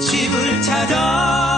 집을 찾아.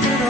들어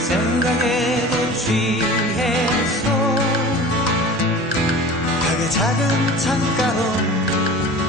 생각에도 취해서. 작은 창가로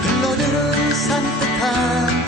흘러드는 산뜻한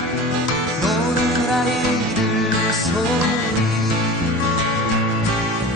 노는 아이들 소리.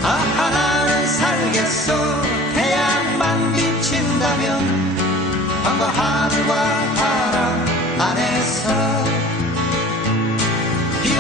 아 하 나는 살겠어. 태양만 비친다면 밤과 하늘과 바람 안에서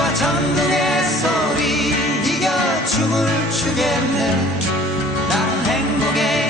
비와 천둥의 소리 이겨 춤을 추겠네. 나는 행복의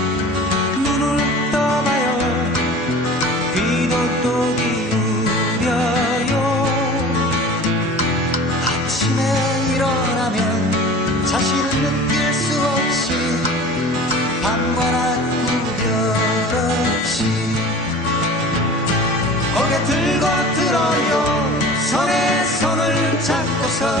잡고서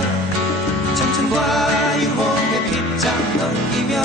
청춘과 유혹의 빗장 넘기며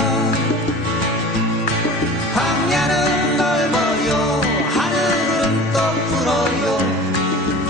광야는 넓어요 하늘은 또 푸러요.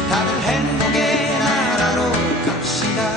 다들 행복의 나라로 갑시다.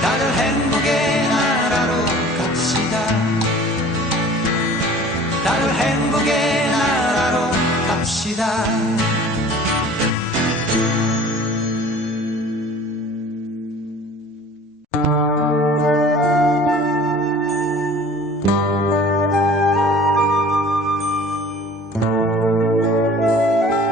다들 행복의 나라로 갑시다. 다들 행복의 나라로 갑시다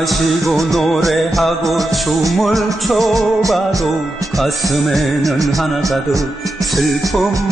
마시고 노래하고 춤을 춰봐도 가슴에는 하나 가득 슬픔뿐이네.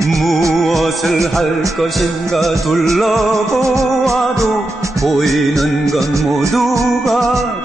무엇을 할 것인가 둘러보아도 보이는 건 모두가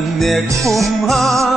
the neck.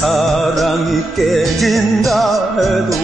사랑이 깨진다 해도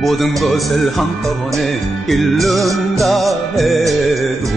모든 것을 한꺼번에 잃는다 해도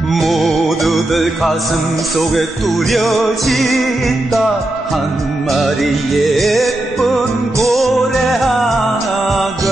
모두들 가슴 속에 뚜렷이 있다 한 마리 예쁜 고래 하나가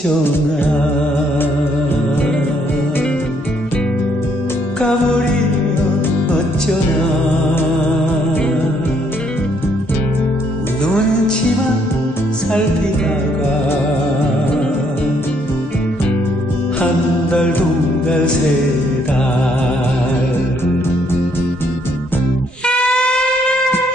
চোনা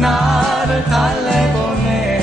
나를 달래보네.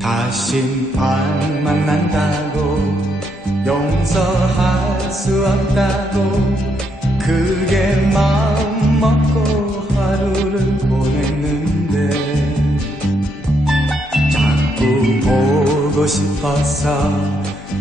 다신 밤 만난다 싶었어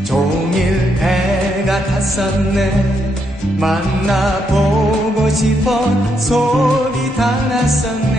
종일 배가 탔었네. 만나보고 싶어 소리 다 났었네.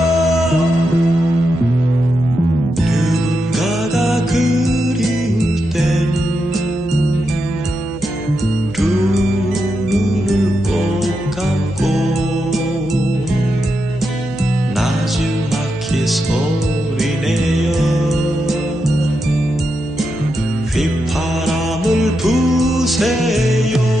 바람을 부세요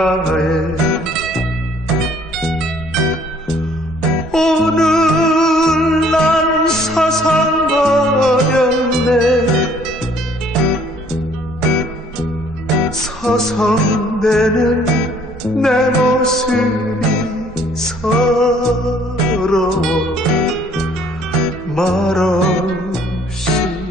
창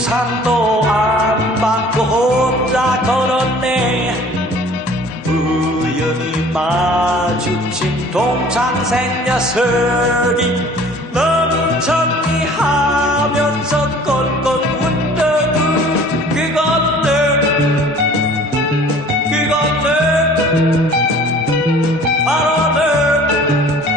우산도 안 받고 혼자 걸었네. 우연히 마주친 동창생 녀석이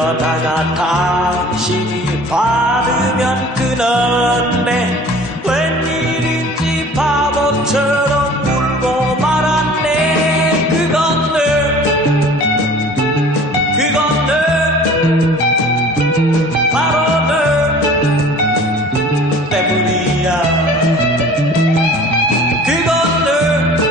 그러다가 당신이 받으면 끊었네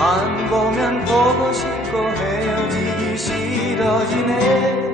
안 보면 보고 싶고 헤어지기 싫어지네.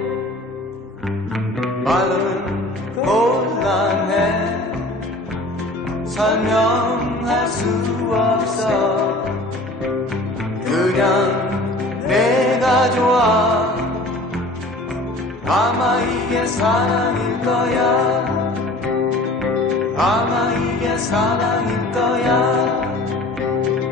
말은 곤란해. 설명할 수 없어. 그냥 내가 좋아. 아마 이게 사랑일 거야. 아마 이게 사랑일 거야.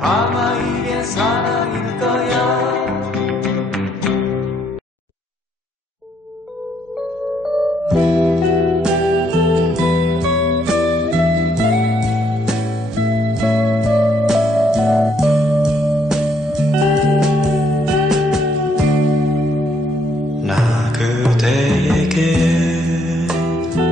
아마 이게 사랑일 거야.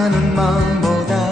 사랑하는 마음보다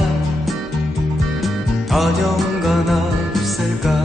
더 좋은 건 없을까?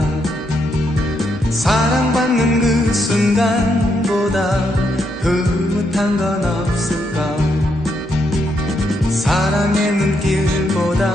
사랑받는 그 순간보다 흐뭇한 건 없을까? 사랑의 눈길보다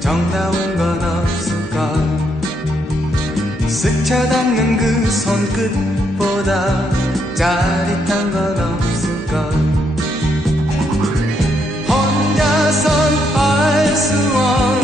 정다운 건 없을까? 스쳐 닿는 그 손끝보다 짜릿한 건 없을까? the Jesus.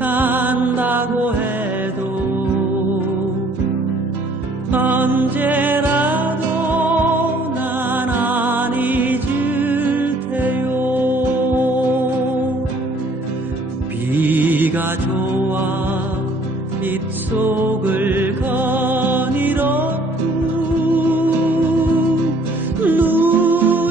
간다고 해도 언제나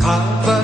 가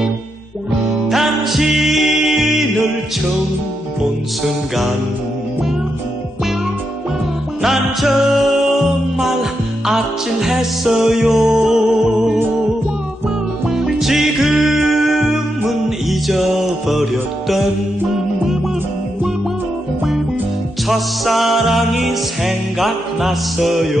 생각났어요.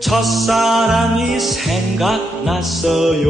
첫사랑이 생각났어요.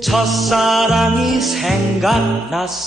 첫사랑이 생각났어요.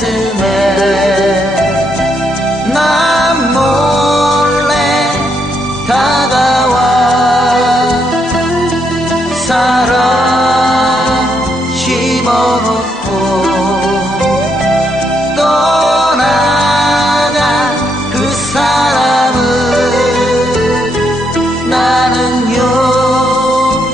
내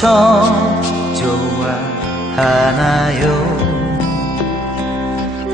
참 좋아하나요?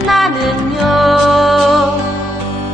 나는요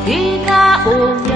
비가 오면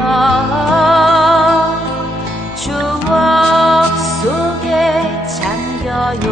추억 속에 잠겨요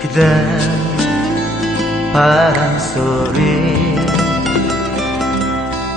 그대 바람 소리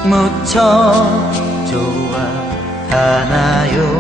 무척 좋아하나요?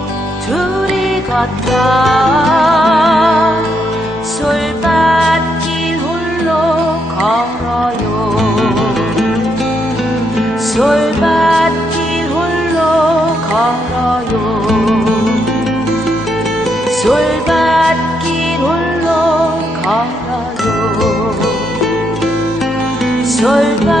soltar.